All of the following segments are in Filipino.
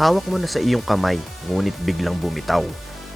Hawak mo na sa iyong kamay, ngunit biglang bumitaw.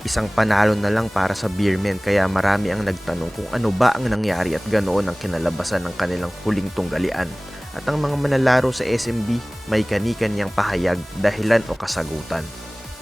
Isang panalo na lang para sa Beermen kaya marami ang nagtanong kung ano ba ang nangyari at ganoon ang kinalabasan ng kanilang huling tunggalian. At ang mga manlalaro sa SMB may kani-kanyang pahayag, dahilan o kasagutan.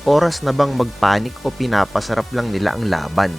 Oras na bang magpanik o pinapasarap lang nila ang laban?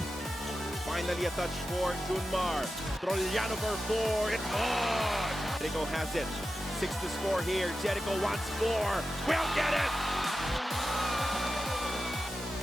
Finally a touch for Junmar. Trollano for four. It's on. Jericho has it. Six to score here. Jericho wants four. Will get it.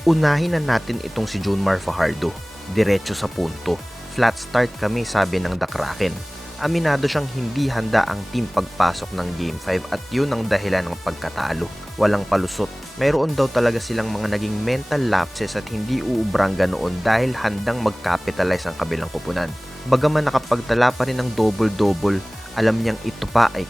Unahin na natin itong si Junmar Fajardo. Diretso sa punto. Flat start kami sabi ng The Kraken. Aminado siyang hindi handa ang team pagpasok ng Game 5 at yun ang dahilan ng pagkatalo. Walang palusot. Mayroon daw talaga silang mga naging mental lapses at hindi uubrang ganoon dahil handang mag-capitalize ang kabilang kupunan. Bagaman nakapagtala pa rin ng double-double, alam niyang ito pa ay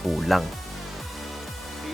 kulang.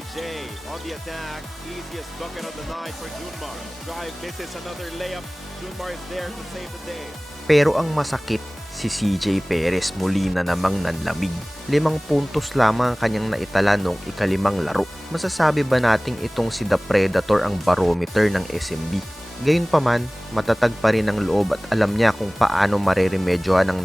CJ on the attack. Easiest bucket of the night for Junmar. Drive misses another layup. Junmar is there to save the day. Pero ang masakit, si CJ Perez muli na namang nanlamig. Limang puntos lamang ang kanyang naitala noong ikalimang laro. Masasabi ba nating itong si The Predator ang barometer ng SMB? Gayunpaman, matatag pa rin ang loob at alam niya kung paano mareremedyohan ang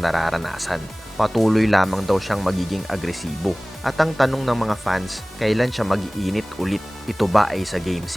nararanasan. Patuloy lamang daw siyang magiging agresibo. At ang tanong ng mga fans, kailan siya mag-iinit ulit? Ito ba ay sa Game 6?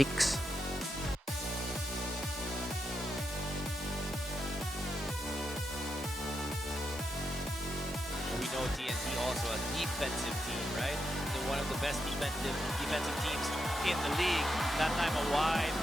We know TNT also a defensive team, right? They're one of the best defensive defensive teams in the league. That time a wide,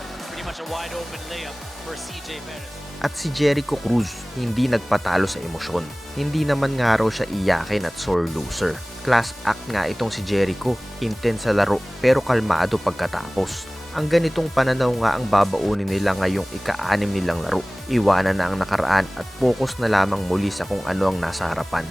At si Jericho Cruz hindi nagpatalo sa emosyon. Hindi naman nga raw siya iyakin at sore loser. Class act nga itong si Jericho, intense sa laro pero kalmado pagkatapos. Ang ganitong pananaw nga ang babaunin nila ngayong ika-anim nilang laro. Iwanan na ang nakaraan at focus na lamang muli sa kung ano ang nasa harapan.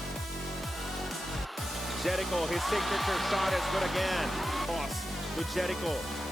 Jericho, his signature shot is good again. Toss to Jericho.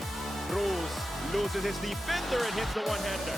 Cruz loses his defender and hits the one-hander.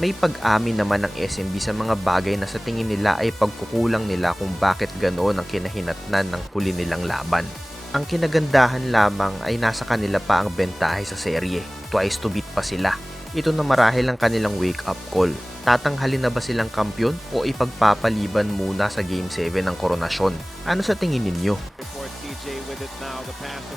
May pag-amin naman ng SMB sa mga bagay na sa tingin nila ay pagkukulang nila kung bakit ganoon ang kinahinatnan ng huli nilang laban. Ang kinagandahan lamang ay nasa kanila pa ang bentahe sa serye. Twice to beat pa sila. Ito na marahil ang kanilang wake-up call. Tatanghalin na ba silang kampyon o ipagpapaliban muna sa Game 7 ng koronasyon? Ano sa tingin ninyo? For CJ with it now, the pass to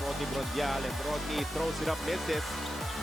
Rodney Brondial, and Rodney throws it up, misses.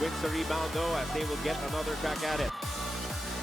Wins the rebound though, as they will get another crack at it.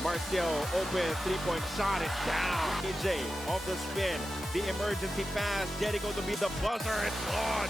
Marcio open, three-point shot, it's down. CJ off the spin, the emergency pass, Jericho to be the buzzer, it's gone.